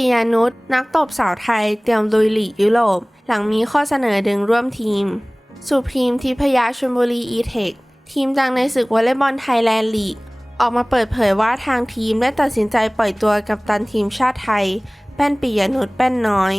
ปียานุชนักตบสาวไทยเตรียมลุยหลีกยุโรป หลังมีข้อเสนอดึงร่วมทีม สุพรีมทิพยาชลบุรีอีเทค ทีมดังในศึกวอลเลย์บอลไทยแลนด์ลีก ออกมาเปิดเผยว่าทางทีมได้ตัดสินใจปล่อยตัวกัปตันทีมชาติไทย แป้นปิยานุชแป้นน้อย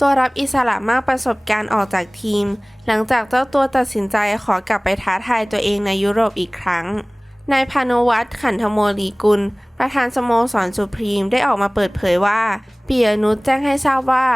ตัวรับอิสระมากประสบการณ์ออกจากทีม หลังจากเจ้าตัวตัดสินใจขอกลับไปท้าทายตัวเองในยุโรปอีกครั้ง นายพานุวัฒน์ขันธโมลีกุล ประธานสโมสรสุพรีมได้ออกมาเปิดเผยว่าปิยนุชแจ้งให้ทราบว่า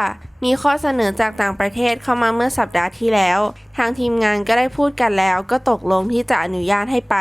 มีข้อเสนอจากต่างประเทศเข้ามาเมื่อสัปดาห์ที่แล้ว ทางทีมงานก็ได้พูดกันแล้ว ก็ตกลงที่จะอนุญาตให้ไป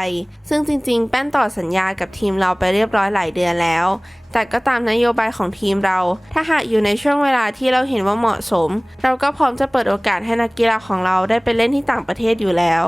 ซึ่งจริงๆ แป้นต่อสัญญากับทีมเราไปเรียบร้อยหลายเดือนแล้ว แต่ก็ตามนโยบายของทีมเรา ถ้าหากอยู่ในช่วงเวลาที่เราเห็นว่าเหมาะสม เราก็พร้อมจะเปิดโอกาสให้นักกีฬาของเราได้ไปเล่นที่ต่างประเทศอยู่แล้ว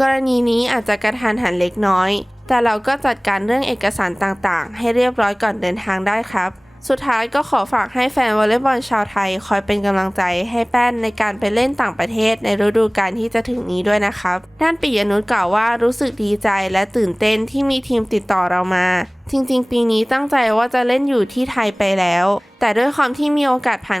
กรณีนี้อาจจะกระทันหันเล็กน้อย แต่เราก็จัดการเรื่องเอกสารต่างๆ ให้เรียบร้อยก่อนเดินทางได้ครับ สุดท้ายก็ขอฝากให้แฟนวอลเลย์บอลชาวไทย คอยเป็นกำลังใจให้แป้นในการไปเล่นต่างประเทศในฤดูกาลที่จะถึงนี้ด้วยนะครับ ด้านปิยนุชกล่าวว่ารู้สึกดีใจและตื่นเต้นที่มีทีมติดต่อเรามา จริง ๆ ปีนี้ตั้งใจว่าจะเล่นอยู่ที่ไทยไปแล้ว แต่ด้วยความที่มีโอกาสผ่าน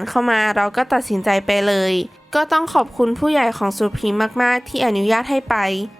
เข้ามาเราก็ตัดสินใจไปเลย ก็ต้องขอบคุณผู้ใหญ่ของสุพีมมาก ๆ ที่อนุญาตให้ไป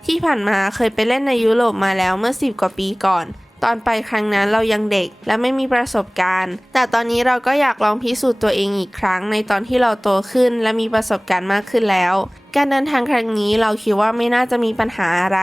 ที่ผ่านมาเคยไปเล่นในยุโรปมาแล้วเมื่อ 10 กว่าปีก่อน ตอนไปครั้งนั้นเรายังเด็กและไม่มีประสบการณ์ แต่ตอนนี้เราก็อยากลองพิสูจน์ตัวเองอีกครั้งในตอนที่เราโตขึ้นและมีประสบการณ์มากขึ้นแล้ว การเดินทางครั้งนี้เราคิดว่าไม่น่าจะมีปัญหาอะไร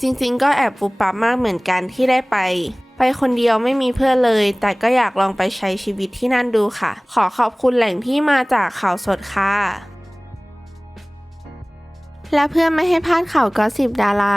จริงๆ ก็แอบฟุบปับมากเหมือนกันที่ได้ไป ไปคนเดียวไม่มีเพื่อนเลย แต่ก็อยากลองไปใช้ชีวิตที่นั่นดูค่ะ ขอขอบคุณแหล่งที่มาจากข่าวสดค่ะและเพื่อไม่ให้พลาดข่าวก็สิบดารา